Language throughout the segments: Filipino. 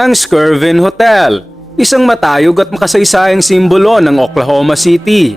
ang Skirvin Hotel, isang matayog at makasaysayang simbolo ng Oklahoma City.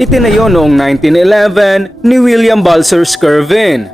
Itinayo noong 1911 ni William Balser Skirvin.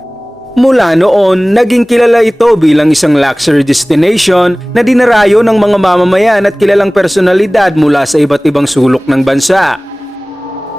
Mula noon, naging kilala ito bilang isang luxury destination na dinarayo ng mga mamamayan at kilalang personalidad mula sa iba't ibang sulok ng bansa.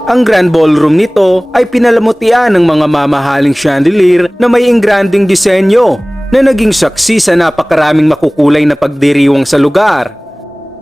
Ang grand ballroom nito ay pinalamutian ng mga mamahaling chandelier na may ingranding disenyo na naging saksi sa napakaraming makukulay na pagdiriwang sa lugar.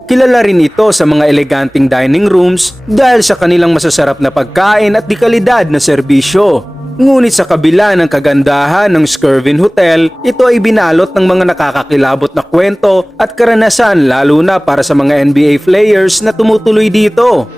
Kilala rin ito sa mga eleganting dining rooms dahil sa kanilang masasarap na pagkain at di kalidad na serbisyo. Ngunit sa kabila ng kagandahan ng Skirvin Hotel, ito ay binalot ng mga nakakakilabot na kwento at karanasan lalo na para sa mga NBA players na tumutuloy dito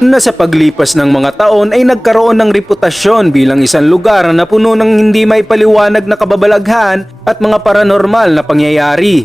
na sa paglipas ng mga taon ay nagkaroon ng reputasyon bilang isang lugar na puno ng hindi may paliwanag na kababalaghan at mga paranormal na pangyayari.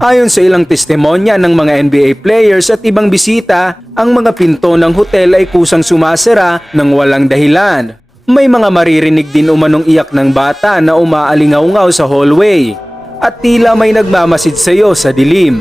Ayon sa ilang testimonya ng mga NBA players at ibang bisita, ang mga pinto ng hotel ay kusang sumasara ng walang dahilan. May mga maririnig din umanong iyak ng bata na umaalingaw sa hallway at tila may nagmamasid sa iyo sa dilim.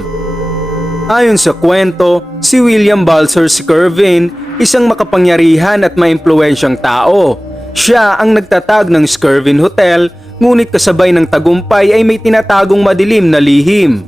Ayon sa kwento, si William Balser Skirvin, isang makapangyarihan at maimpluwensyang tao. Siya ang nagtatag ng Skirvin Hotel, ngunit kasabay ng tagumpay ay may tinatagong madilim na lihim.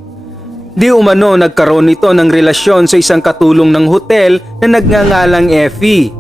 Di umano nagkaroon ito ng relasyon sa isang katulong ng hotel na nagngangalang Effie.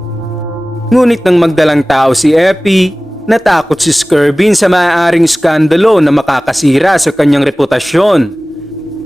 Ngunit nang magdalang tao si Effie, natakot si Skirvin sa maaaring skandalo na makakasira sa kanyang reputasyon.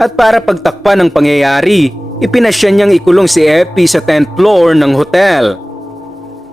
At para pagtakpan ng pangyayari, ipinasya niyang ikulong si Epi sa 10th floor ng hotel.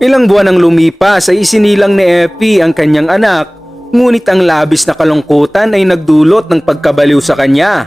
Ilang buwan ang lumipas ay isinilang ni Epi ang kanyang anak, ngunit ang labis na kalungkutan ay nagdulot ng pagkabaliw sa kanya.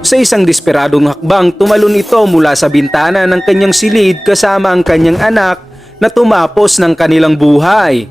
Sa isang desperadong hakbang, tumalon ito mula sa bintana ng kanyang silid kasama ang kanyang anak na tumapos ng kanilang buhay.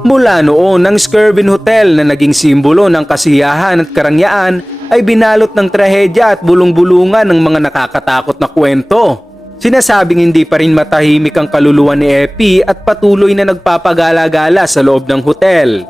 Mula noon, ang Skirvin Hotel na naging simbolo ng kasiyahan at karangyaan ay binalot ng trahedya at bulong-bulungan ng mga nakakatakot na kwento. Sinasabing hindi pa rin matahimik ang kaluluwa ni Epi at patuloy na nagpapagala-gala sa loob ng hotel.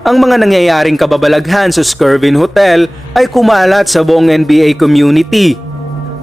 Ang mga nangyayaring kababalaghan sa Skirvin Hotel ay kumalat sa buong NBA community.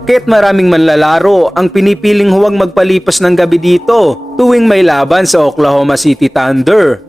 Kaya't maraming manlalaro ang pinipiling huwag magpalipas ng gabi dito tuwing may laban sa Oklahoma City Thunder.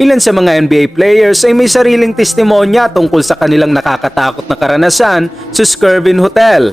Ilan sa mga NBA players ay may sariling testimonya tungkol sa kanilang nakakatakot na karanasan sa Skirvin Hotel.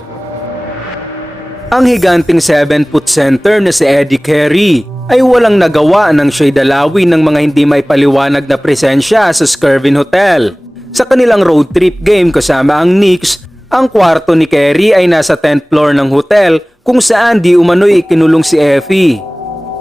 Ang higanting 7-foot center na si Eddie Carey ay walang nagawa nang siya'y dalawin ng mga hindi may paliwanag na presensya sa Skirvin Hotel. Sa kanilang road trip game kasama ang Knicks, ang kwarto ni Carey ay nasa 10th floor ng hotel kung saan di umano'y ikinulong si Effie.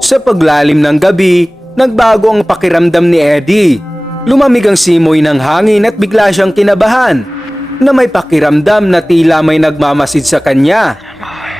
Sa paglalim ng gabi, nagbago ang pakiramdam ni Eddie. Lumamig ang simoy ng hangin at bigla siyang kinabahan na may pakiramdam na tila may nagmamasid sa kanya.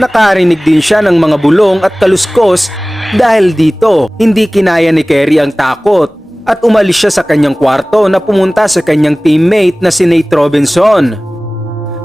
Nakarinig din siya ng mga bulong at kaluskos dahil dito hindi kinaya ni Kerry ang takot at umalis siya sa kanyang kwarto na pumunta sa kanyang teammate na si Nate Robinson.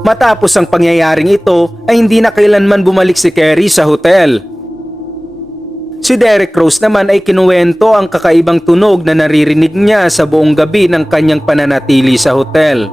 Matapos ang pangyayaring ito ay hindi na kailanman bumalik si Kerry sa hotel. Si Derek Rose naman ay kinuwento ang kakaibang tunog na naririnig niya sa buong gabi ng kanyang pananatili sa hotel.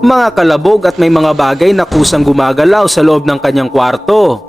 Mga kalabog at may mga bagay na kusang gumagalaw sa loob ng kanyang kwarto.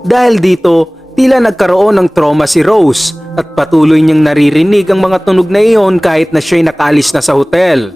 Dahil dito, tila nagkaroon ng trauma si Rose at patuloy niyang naririnig ang mga tunog na iyon kahit na siya'y nakaalis na sa hotel.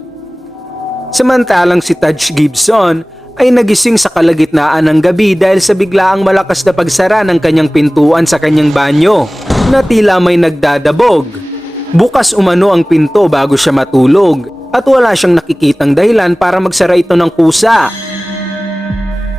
Samantalang si Taj Gibson ay nagising sa kalagitnaan ng gabi dahil sa biglaang malakas na pagsara ng kanyang pintuan sa kanyang banyo na tila may nagdadabog. Bukas umano ang pinto bago siya matulog at wala siyang nakikitang dahilan para magsara ito ng kusa.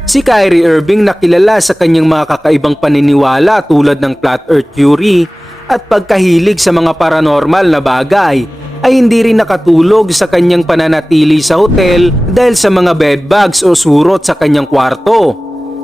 Si Kyrie Irving nakilala sa kanyang mga kakaibang paniniwala tulad ng flat earth theory at pagkahilig sa mga paranormal na bagay ay hindi rin nakatulog sa kanyang pananatili sa hotel dahil sa mga bedbugs o surot sa kanyang kwarto.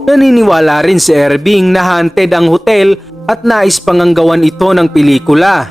Naniniwala rin si Irving na haunted ang hotel at nais panganggawan ito ng pelikula.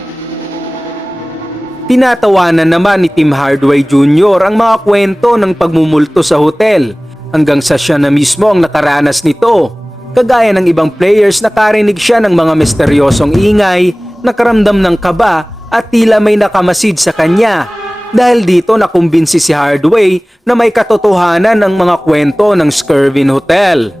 Tinatawanan naman ni Tim Hardaway Jr. ang mga kwento ng pagmumulto sa hotel hanggang sa siya na mismo ang nakaranas nito. Kagaya ng ibang players nakarinig siya ng mga misteryosong ingay, nakaramdam ng kaba at tila may nakamasid sa kanya. Dahil dito nakumbinsi si Hardway na may katotohanan ang mga kwento ng Skirvin Hotel.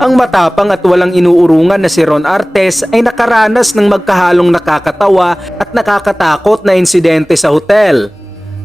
Ang matapang at walang inuurungan na si Ron Artes ay nakaranas ng magkahalong nakakatawa at nakakatakot na insidente sa hotel.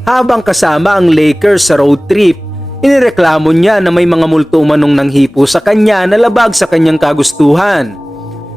Habang kasama ang Lakers sa road trip, inireklamo niya na may mga multo manong nanghipo sa kanya na labag sa kanyang kagustuhan.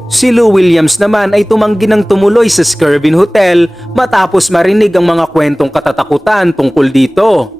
Si Lou Williams naman ay tumanggi ng tumuloy sa Skirvin Hotel matapos marinig ang mga kwentong katatakutan tungkol dito.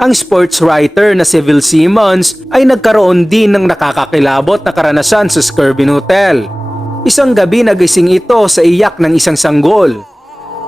Ang sports writer na si Vil Simmons ay nagkaroon din ng nakakakilabot na karanasan sa Skirvin Hotel. Isang gabi nagising ito sa iyak ng isang sanggol.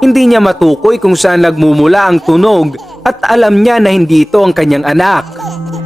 Hindi niya matukoy kung saan nagmumula ang tunog at alam niya na hindi ito ang kanyang anak.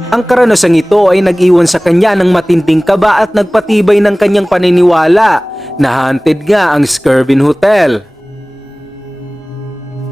Ang karanasang ito ay nag-iwan sa kanya ng matinding kaba at nagpatibay ng kanyang paniniwala na haunted nga ang Skirvin Hotel.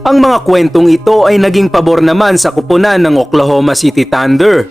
Ang mga kwentong ito ay naging pabor naman sa kupunan ng Oklahoma City Thunder.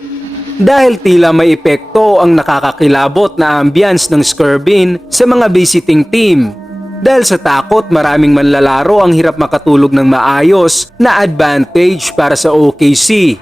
Dahil tila may epekto ang nakakakilabot na ambience ng Skirvin sa mga visiting team. Dahil sa takot maraming manlalaro ang hirap makatulog ng maayos na advantage para sa OKC.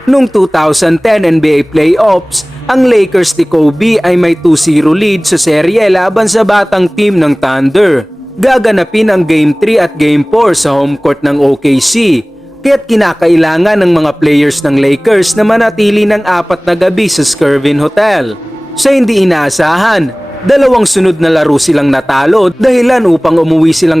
Noong 2010 NBA playoffs, ang Lakers ni Kobe ay may 2-0 lead sa serye laban sa batang team ng Thunder. Gaganapin ang Game 3 at Game 4 sa home court ng OKC. Kaya't kinakailangan ng mga players ng Lakers na manatili ng apat na gabi sa Skirvin Hotel. Sa hindi inaasahan, dalawang sunod na laro silang natalo dahilan upang umuwi silang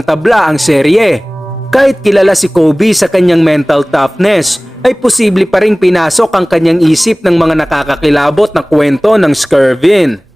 tabla ang serye. Kahit kilala si Kobe sa kanyang mental toughness, ay posible pa rin pinasok ang kanyang isip ng mga nakakakilabot na kwento ng Skirvin.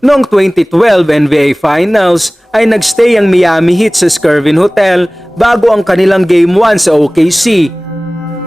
Noong 2012 NBA Finals ay nagstay ang Miami Heat sa Skirvin Hotel bago ang kanilang Game 1 sa OKC.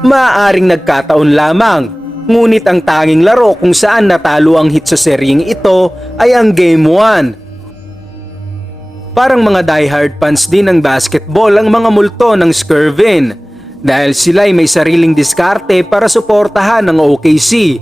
Maaaring nagkataon lamang, ngunit ang tanging laro kung saan natalo ang Heat sa seryeng ito ay ang Game 1. Parang mga diehard fans din ng basketball ang mga multo ng Skirvin dahil sila ay may sariling diskarte para suportahan ang OKC.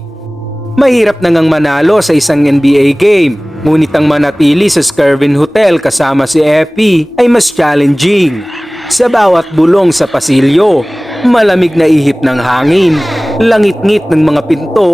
Mahirap na ngang manalo sa isang NBA game, ngunit ang manatili sa Skirvin Hotel kasama si Epi ay mas challenging. Sa bawat bulong sa pasilyo, malamig na ihip ng hangin, langit-ngit ng mga pinto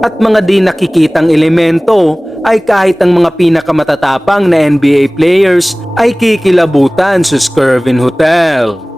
at mga di nakikitang elemento ay kahit ang mga pinakamatatapang na NBA players ay kikilabutan sa Skirvin Hotel.